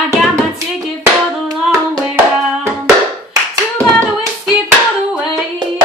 I got my ticket for the long way round. Two whiskey for the way.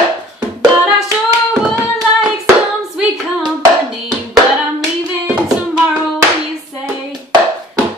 But I sure would like some sweet company. But I'm leaving tomorrow, what do you say?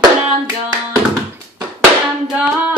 When I'm gone, when I'm gone.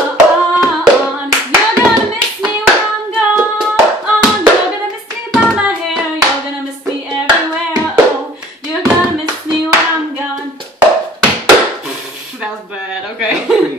sounds bad, okay?